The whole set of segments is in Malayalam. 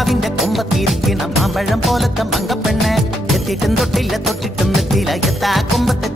മാവിന്റെ കൊമ്പത്തിരിക്കണം മാമ്പഴം പോലത്തെ മങ്കപ്പെണ്ണ് എത്തിയിട്ടും തൊട്ടില്ല തൊട്ടിട്ടും നിർത്തിയില്ല എത്താ കൊമ്പത്തെ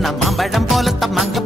நான் மாம்பழம் போல தம்மாங்க.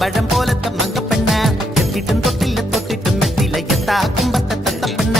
പഴം പോലത്തെ മങ്കപ്പെണ്ണ. എത്തിട്ടും തൊട്ടില്ല തൊട്ടിട്ടും എത്തില്ല. എത്താ കുമ്പത്തെ തത്തപ്പെണ്ണ.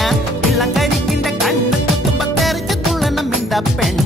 ഇള്ളം കരിക്കിന്റെ കണ്ണ് കുത്തുമ്പത്തെറിച്ച് തുള്ളണം മിണ്ടപ്പെണ്ണ.